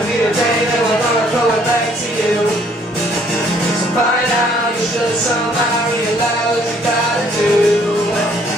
gonna be the day that we're gonna throw it back to you. So by now you should somehow realize what you gotta do.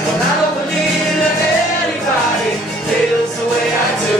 But I don't believe that anybody feels the way I do.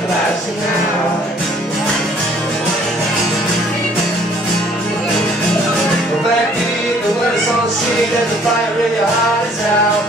About you now? Back deep, the weather's on the street and the fire in your heart is out.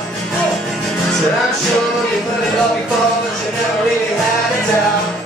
Said I'm sure you've put it all before but you never really had it down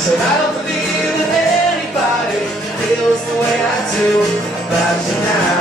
Said I don't believe that anybody feels the way I do about you now.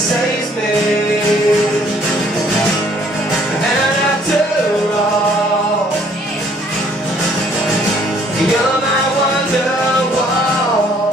Saves me. And after all, you're my wonderwall.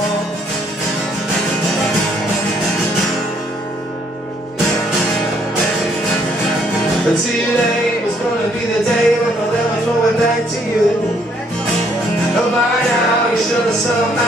But today was gonna be the day when I'll ever going back to you. But by now you should have somehow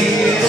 to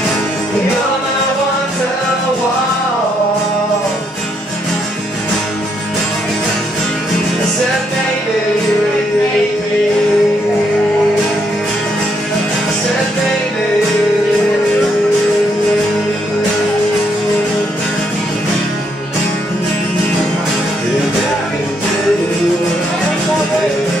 Yeah.